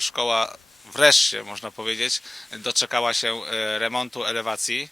szkoła wreszcie, można powiedzieć, doczekała się e, remontu elewacji.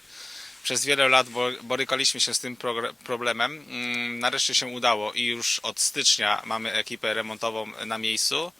Przez wiele lat bo- borykaliśmy się z tym problemem. Mm, Nareszcie się udało i już od stycznia mamy ekipę remontową na miejscu.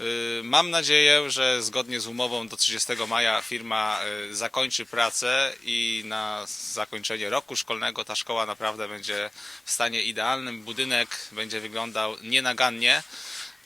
Y, Mam nadzieję, że zgodnie z umową do 30 maja firma y, zakończy pracę i na zakończenie roku szkolnego ta szkoła naprawdę będzie w stanie idealnym. Budynek będzie wyglądał nienagannie.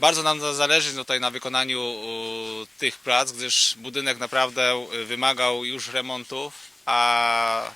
Bardzo nam za- zależy tutaj na wykonaniu tych prac, gdyż budynek naprawdę wymagał już remontów, a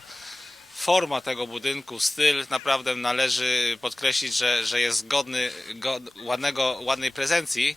forma tego budynku, styl naprawdę należy podkreślić, że, że jest godny, god, ładnego, ładnej prezencji.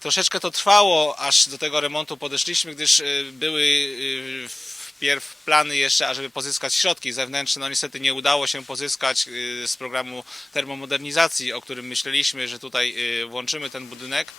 Troszeczkę to trwało, aż do tego remontu podeszliśmy, gdyż y, były y, wpierw plany jeszcze, ażeby pozyskać środki zewnętrzne. No niestety nie udało się pozyskać y, z programu termomodernizacji, o którym myśleliśmy, że tutaj y, włączymy ten budynek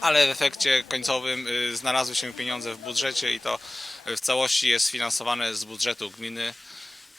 ale w efekcie końcowym y, znalazły się pieniądze w budżecie i to w całości jest finansowane z budżetu gminy.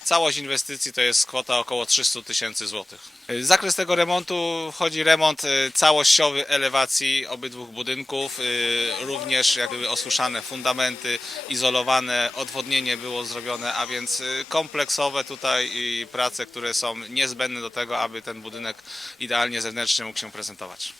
Całość inwestycji to jest kwota około 300 tysięcy złotych. Y, Zakres tego remontu wchodzi remont y, całościowy elewacji obydwu budynków, y, również jakby osuszane fundamenty, izolowane, odwodnienie było zrobione, a więc y, kompleksowe tutaj prace, które są niezbędne do tego, aby ten budynek idealnie zewnętrznie mógł się prezentować.